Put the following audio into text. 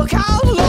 a out